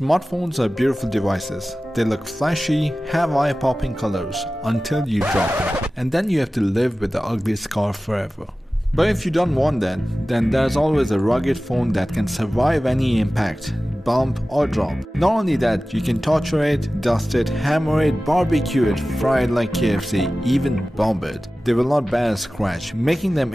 Smartphones are beautiful devices. They look flashy, have eye-popping colors until you drop them. And then you have to live with the ugly scar forever. But if you don't want that, then there's always a rugged phone that can survive any impact, bump or drop. Not only that, you can torture it, dust it, hammer it, barbecue it, fry it like KFC, even bomb it. They will not bear a scratch, making them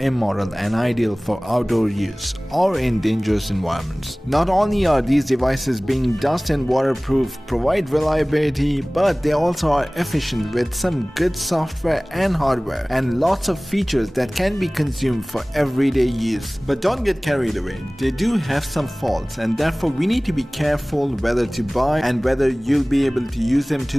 immortal and ideal for outdoor use or in dangerous environments. Not only are these devices being dust and waterproof, provide reliability, but they also are efficient with some good software and hardware and lots of features that can be consumed for everyday use. But don't get carried away, they do have some faults and therefore we need to be careful whether to buy and whether you'll be able to use them to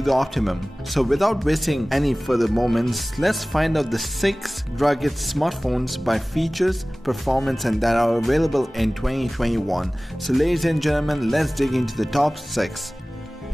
the optimum. So without wasting any further moments, let's find out the the six rugged smartphones by features, performance, and that are available in 2021. So, ladies and gentlemen, let's dig into the top six.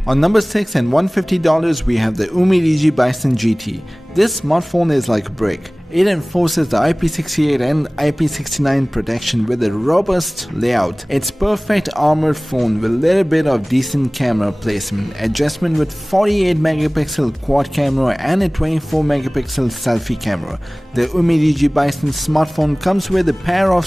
On number 6 and $150 we have the Umi Bison GT. This smartphone is like brick. It enforces the IP68 and IP69 protection with a robust layout. It's perfect armored phone with a little bit of decent camera placement, adjustment with 48 megapixel quad camera and a 24 megapixel selfie camera. The Digi Bison smartphone comes with a pair of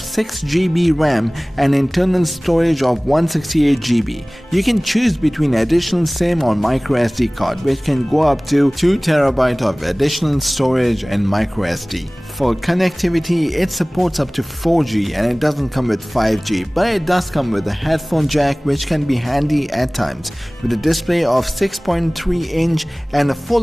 6GB RAM and internal storage of 168GB. You can choose between additional SIM or microSD card which can go up to 2TB of additional storage and microSD. City. For connectivity, it supports up to 4G and it doesn't come with 5G, but it does come with a headphone jack which can be handy at times. With a display of 6.3 inch and a full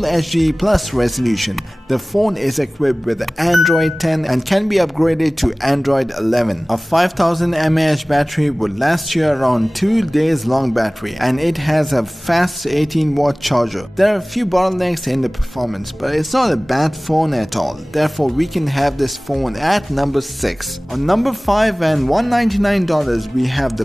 HD plus resolution, the phone is equipped with Android 10 and can be upgraded to Android 11. A 5000 mAh battery would last you around 2 days long battery and it has a fast 18 watt charger. There are a few bottlenecks in the performance, but it's not a bad phone at all. Therefore, we can have this phone at number 6. On number 5 and $199 we have the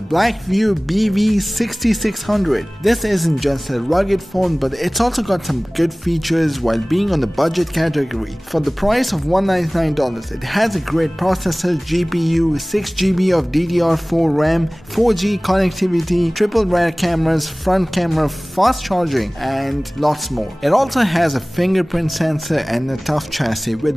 Blackview BV6600. This isn't just a rugged phone but it's also got some good features while being on the budget category. For the price of $199 it has a great processor, GPU, 6GB of DDR4 RAM, 4G connectivity, triple rear cameras, front camera, fast charging and lots more. It also has a fingerprint sensor and a tough chassis with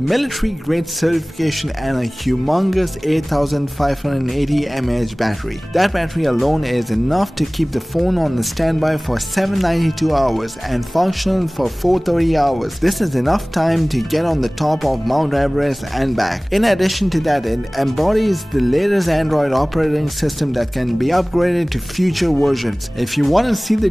military grade certification and a humongous 8580 mAh battery. That battery alone is enough to keep the phone on the standby for 792 hours and functional for 430 hours. This is enough time to get on the top of Mount Everest and back. In addition to that, it embodies the latest Android operating system that can be upgraded to future versions. If you want to see the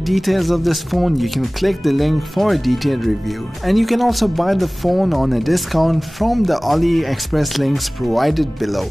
details of this phone, you can click the link for a detailed review. And you can also buy the phone on a discount from the AliExpress links provided below.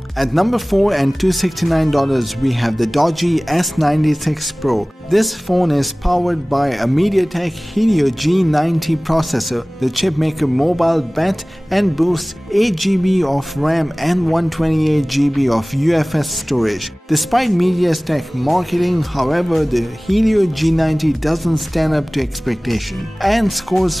At number 4 and $269 we have the Doogee S96 Pro. This phone is powered by a MediaTek Helio G90 processor. The chipmaker mobile bet and boasts 8GB of RAM and 128GB of UFS storage. Despite MediaTek marketing, however, the Helio G90 doesn't stand up to expectation and scores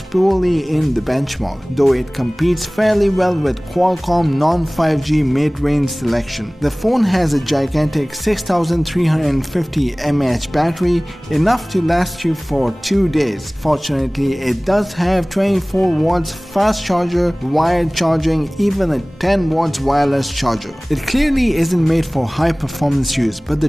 poorly in the benchmark, though it competes fairly well with Qualcomm non-5G mid-range selection. The phone has a gigantic 6350 mAh battery enough to last you for 2 days. Fortunately, it does have 24 watts fast charger, wired charging, even a 10 watts wireless charger. It clearly isn't made for high performance use, but the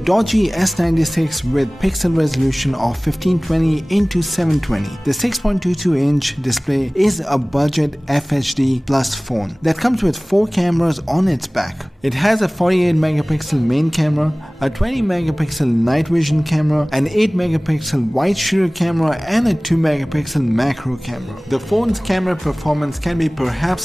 Doogee S96 with pixel resolution of 1520 into 720, the 6.22 inch display is a budget FHD plus phone that comes with 4 cameras on its back. It has a 48 megapixel main camera, a 20 megapixel night vision camera, an 8 megapixel wide shooter camera and a 2 megapixel macro camera. The phone's camera performance can be perhaps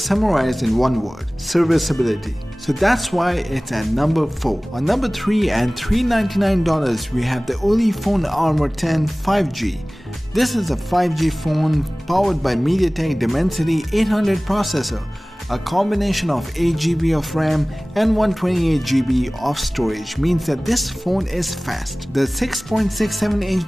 summarized in one word, serviceability. So that's why it's at number 4. On number 3 and $399 we have the Ulefone Armor 10 5G. This is a 5G phone powered by MediaTek Dimensity 800 processor a combination of 8GB of RAM and 128GB of storage means that this phone is fast. The 6.67 inch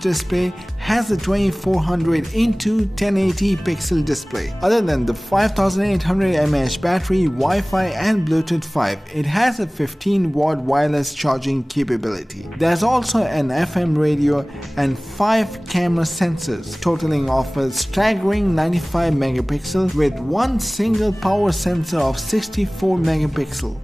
display has a 2400 into 1080 pixel display. Other than the 5800 mAh battery, Wi-Fi and Bluetooth 5, it has a 15 watt wireless charging capability. There's also an FM radio and 5 camera sensors, totaling of a staggering 95 megapixel with one single power sensor of 64 megapixel.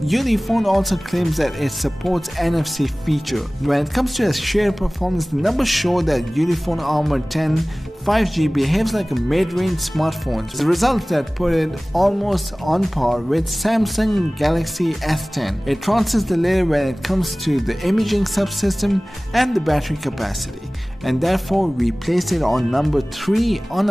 Ulefone also claims that it supports NFC feature. When it comes to its sheer performance, the numbers show that Ulefone Armor 10 5G behaves like a mid-range smartphone, the results that put it almost on par with Samsung Galaxy S10. It transcends the layer when it comes to the imaging subsystem and the battery capacity, and therefore we place it on number 3 on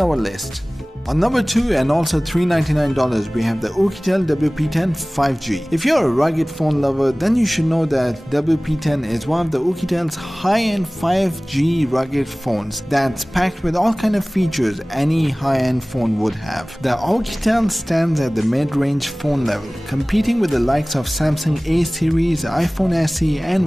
our list. On number 2 and also $399 we have the Oukitel WP10 5G. If you're a rugged phone lover then you should know that WP10 is one of the Oukitel's high-end 5G rugged phones that's packed with all kind of features any high-end phone would have. The Oukitel stands at the mid-range phone level, competing with the likes of Samsung A series, iPhone SE and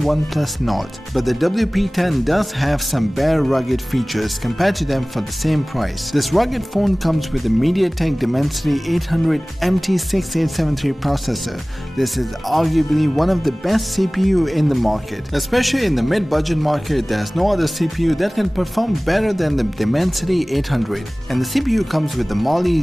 OnePlus Nord. But the WP10 does have some bare rugged features compared to them for the same price. This rugged phone comes with the MediaTek Dimensity 800 MT6873 processor. This is arguably one of the best CPU in the market. Especially in the mid-budget market, there's no other CPU that can perform better than the Dimensity 800. And the CPU comes with the Mali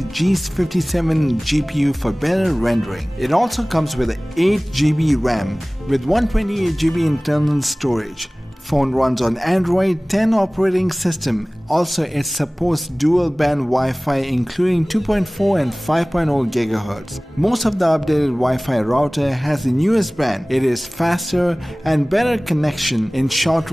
G57 GPU for better rendering. It also comes with 8GB RAM with 128GB internal storage. Phone runs on Android 10 operating system. Also, it supports dual band Wi-Fi including 2.4 and 5.0 GHz. Most of the updated Wi-Fi router has the newest band. It is faster and better connection in short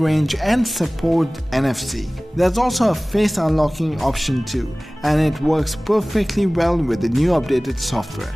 range and support NFC. There's also a face unlocking option too, and it works perfectly well with the new updated software.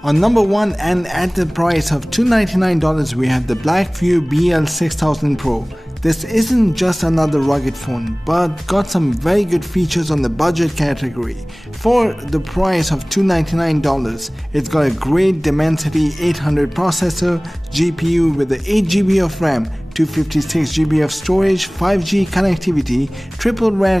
On number 1 and at the price of $299 we have the Blackview BL6000 Pro. This isn't just another rugged phone, but got some very good features on the budget category. For the price of $299, it's got a great Dimensity 800 processor, GPU with the 8GB of RAM, 256GB of storage, 5G connectivity, triple rear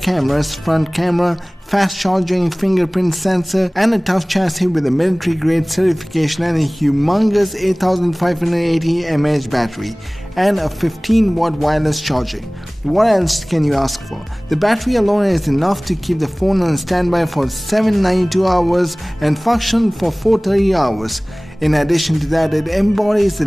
cameras, front camera, fast charging fingerprint sensor, and a tough chassis with a military grade certification and a humongous 8580 mAh battery and a 15 watt wireless charging. What else can you ask for? The battery alone is enough to keep the phone on standby for 792 hours and function for 430 hours. In addition to that, it embodies the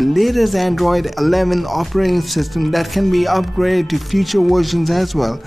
latest Android 11 operating system that can be upgraded to future versions as well.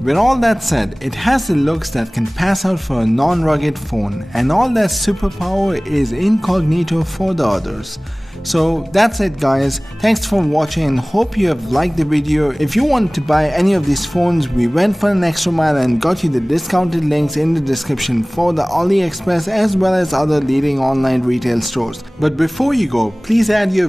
With all that said, it has the looks that can pass out for a non-rugged phone and all that superpower is incognito for the others. So that's it guys, thanks for watching and hope you have liked the video. If you want to buy any of these phones, we went for an extra mile and got you the discounted links in the description for the AliExpress as well as other leading online retail stores. But before you go, please add your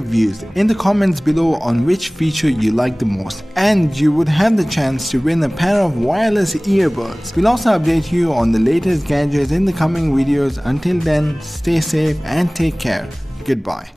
views in the comments below on which feature you like the most and you would have the chance to win a pair of wireless earbuds. We'll also update you on the latest gadgets in the coming videos. Until then, stay safe and take care. Goodbye.